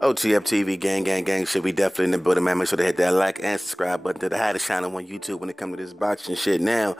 OTF TV, gang, gang, gang, shit. We definitely in the building, man. Make sure to hit that like and subscribe button to the hottest channel on YouTube when it comes to this boxing shit. Now,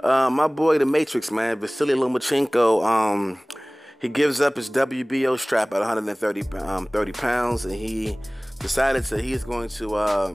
uh, my boy, the Matrix, man, Vasily Lomachenko, um, he gives up his WBO strap at 130 um, 30 pounds, and he decided that he's going to uh,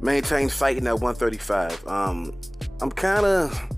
maintain fighting at 135. Um, I'm kind of.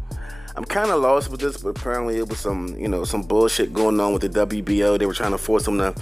I'm kind of lost with this, but apparently it was some, you know, some bullshit going on with the WBO. They were trying to force him to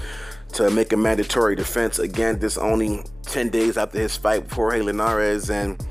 to make a mandatory defense again this only 10 days after his fight with Jorge Linares and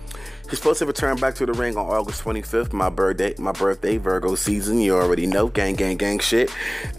he's supposed to return back to the ring on August 25th my birthday my birthday Virgo season you already know gang gang gang shit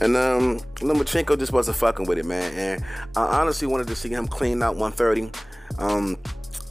and um Lomachenko just wasn't fucking with it man and I honestly wanted to see him clean out 130 um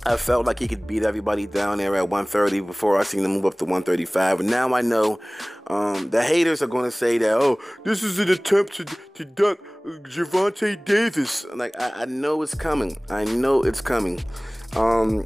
I felt like he could beat everybody down there at 130 before I seen him move up to 135. And now I know um, the haters are going to say that, oh, this is an attempt to, to duck Gervonta Davis. Like, I, I, know it's coming. I know it's coming. Um,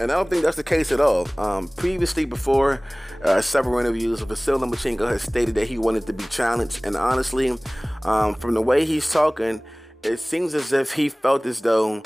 and I don't think that's the case at all. Um, previously, before uh, several interviews, Vasily Lomachenko has stated that he wanted to be challenged. And honestly, um, from the way he's talking, it seems as if he felt as though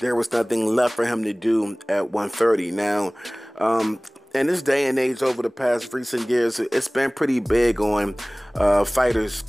there was nothing left for him to do at 130. Now, um, in this day and age, over the past recent years, it's been pretty big on uh, fighters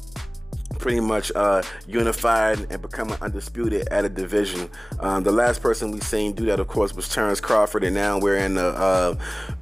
pretty much uh, unified and becoming undisputed at a division. Um, the last person we seen do that, of course, was Terrence Crawford, and now we're in the uh,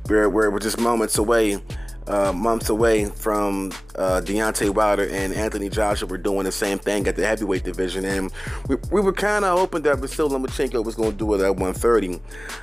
we're, we're just moments away uh, months away from uh, Deontay Wilder and Anthony Joshua were doing the same thing at the heavyweight division, and we, we were kind of hoping that Vasil Lomachenko was going to do it at 130.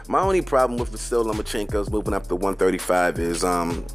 My only problem with Vasil Lomachenko's moving up to 135 is um,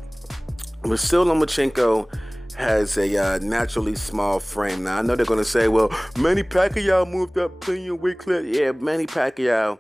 Vasil Lomachenko has a uh, naturally small frame. Now I know they're to say, "Well, Manny Pacquiao moved up plenty of weight class." Yeah, Manny Pacquiao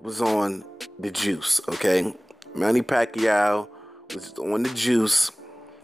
was on the juice. Okay, Manny Pacquiao was on the juice,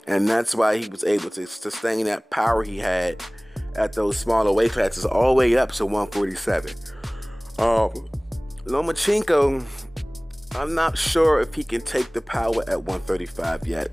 and that's why he was able to sustain that power he had at those smaller weight classes all the way up to 147. Um, Lomachenko, I'm not sure if he can take the power at 135 yet.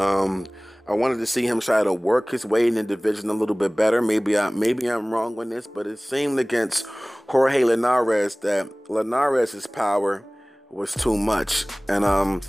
Um, I wanted to see him try to work his way in the division a little bit better. Maybe I maybe I'm wrong on this, but it seemed against Jorge Linares that Linares' power was too much, and um,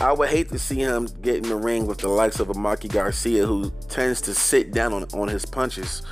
I would hate to see him get in the ring with the likes of a Mikey Garcia, who tends to sit down on, on his punches.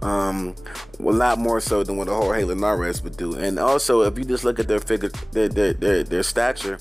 Um, a lot more so than what a Jorge Linares would do. And also, if you just look at their figure, their their their, their stature,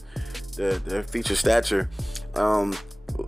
their, their feature stature, um,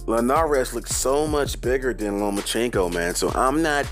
Linares looks so much bigger than Lomachenko, man. So I'm not.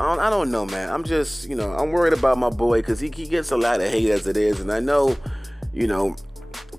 I don't, I don't know, man. I'm just, you know, I'm worried about my boy because he, he gets a lot of hate as it is, and I know, you know,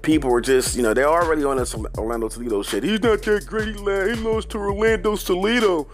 people were just, you know, they're already on this Orlando Salido shit. He's not that great. He lost to Orlando Salido.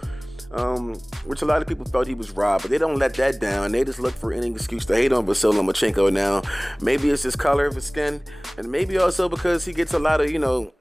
Um, which a lot of people felt he was robbed, but they don't let that down. They just look for any excuse to hate on Vasily Lomachenko now. Maybe it's his color of his skin, and maybe also because he gets a lot of, you know,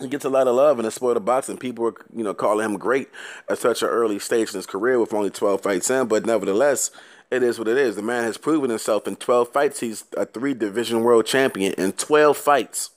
he gets a lot of love in the sport of boxing. People are, you know, calling him great at such an early stage in his career with only 12 fights in, but nevertheless, it is what it is. The man has proven himself in 12 fights. He's a three division world champion in 12 fights.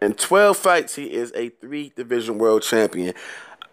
In 12 fights, he is a three division world champion.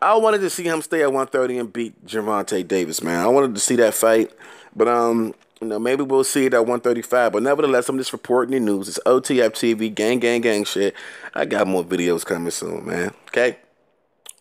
I wanted to see him stay at 130 and beat Gervonta Davis, man. I wanted to see that fight. But um, you know, maybe we'll see it at 135. But nevertheless, I'm just reporting the news. It's OTF TV, gang, gang, gang shit. I got more videos coming soon, man. Okay?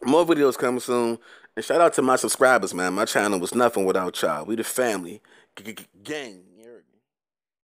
More videos coming soon. And shout out to my subscribers, man. My channel was nothing without y'all. We the family. -gang.